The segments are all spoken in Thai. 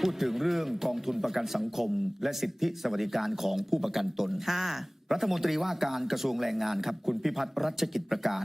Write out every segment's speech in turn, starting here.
พูดถึงเรื่องกองทุนประกันสังคม และสิทธิสวัสดิการของผู้ประกันตน ค่ะ รัฐมนตรีว่าการกระทรวงแรงงานครับ คุณพิพัฒน์รัชกิจประการ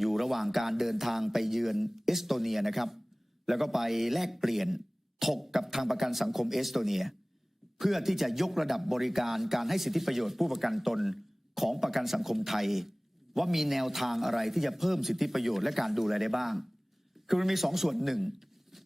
อยู่ระหว่างการเดินทางไปเยือนเอสโตเนียนะครับ แล้วก็ไปแลกเปลี่ยนถกกับทางประกันสังคมเอสโตเนีย เพื่อที่จะยกระดับบริการการให้สิทธิประโยชน์ผู้ประกันตนของประกันสังคมไทย ว่ามีแนวทางอะไรที่จะเพิ่มสิทธิประโยชน์และการดูแลได้บ้าง คือมันมีสองส่วนหนึ่ง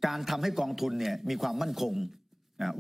การทำให้กองทุนเนี่ยมีความมั่นคง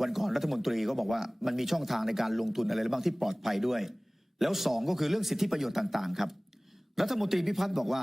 วันก่อนรัฐมนตรีก็บอกว่ามันมีช่องทางในการลงทุนอะไรบ้างที่ปลอดภัยด้วย แล้วสองก็คือเรื่องสิทธิประโยชน์ต่างๆครับ รัฐมนตรีพิพัฒน์บอกว่า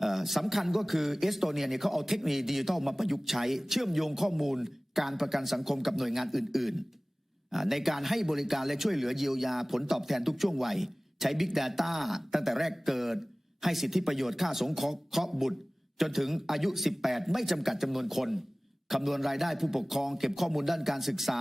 เอ่อสำคัญก็คือเอสโตเนียเนี่ยเขาเอาเทคโนโลยีดิจิทัลมาประยุกต์ใช้ เชื่อมโยงข้อมูล การประกันสังคมกับหน่วยงานอื่น ๆ ในการให้บริการและช่วยเหลือเยียวยาผลตอบแทนทุกช่วงวัย ใช้ Big Data ตั้งแต่แรกเกิด ให้สิทธิประโยชน์ค่าสงเคราะห์บุตร จนถึงอายุ 18 ไม่จำกัดจำนวนคนคำนวณรายได้ผู้ปกครอง เก็บข้อมูลด้านการศึกษา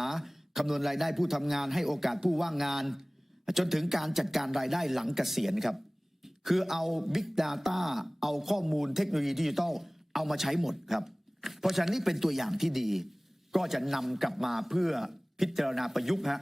คำนวณรายได้ผู้ทำงานให้โอกาสผู้ว่างงาน จนถึงการจัดการรายได้หลังเกษียณครับ คือเอา Big Data เอาข้อมูลเทคโนโลยีดิจิทัลเอามาใช้หมดครับ เพราะฉะนั้นนี่เป็นตัวอย่างที่ดี ก็จะนำกลับมาเพื่อพิจารณาประยุกต์ฮะ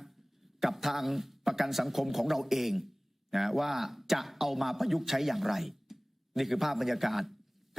กับทางประกันสังคมของเราเองนะว่าจะเอามาประยุกต์ใช้อย่างไร นี่คือภาพบรรยากาศ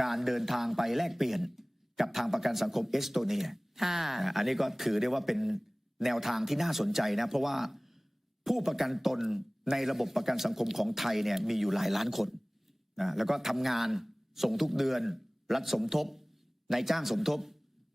การเดินทางไปแลกเปลี่ยนกับทางประกันสังคมเอสโตเนียค่ะอะอันนี้ก็ถือได้ว่าเป็นแนวทางที่น่าสนใจนะ เพราะว่าผู้ประกันตนในระบบประกันสังคมของไทยเนี่ยมีอยู่หลายล้านคนนะแล้วก็ทำงานส่งทุกเดือน รัฐสมทบนายจ้างสมทบ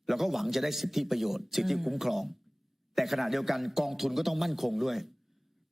แล้วก็หวังจะได้สิทธิประโยชน์ สิทธิคุ้มครอง แต่ขณะเดียวกันกองทุนก็ต้องมั่นคงด้วย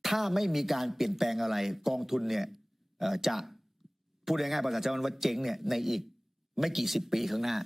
ถ้าไม่มีการเปลี่ยนแปลงอะไร กองทุนเนี่ยเอ่อจะพูดง่ายๆภาษาชาวบ้านว่าเจ๊งเนี่ยในอีก ไม่กี่สิบปีข้างหน้า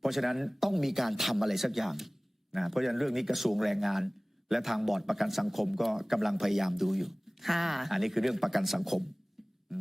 เพราะฉะนั้นต้องมีการทำอะไรสักอย่างนะเพราะฉะนั้นเรื่องนี้กระทรวงแรงงาน และทางบอร์ดประกันสังคมก็กำลังพยายามดูอยู่ค่ะอันนี้คือเรื่องประกันสังคม